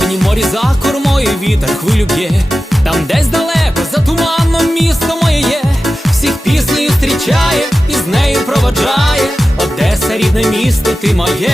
Чорні морі за кормою вітер хвилю б'є, там десь далеко за туманом місто моє є, всіх піснею зустрічає і з нею проводжає. Одеса, рідне місто, ти моє.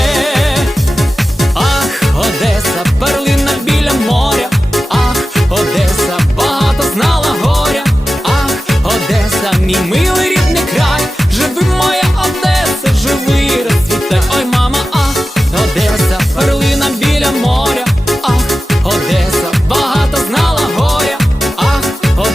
Ах, Одеса, перлина біля моря, ах, Одеса, багато знала горя, ах, Одеса, мій милий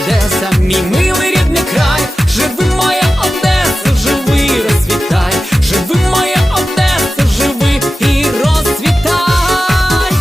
Одеса, мій милий рідний край, живи моя Одеса, живи, розцвітай, живи моя Одеса, живи і розцвітай.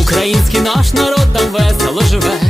Український наш народ там весело живе,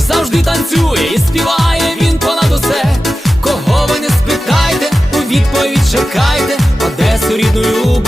завжди танцює і співає він понад усе. Кого ви не спитайте, у відповідь чекайте, Одесу рідну любим.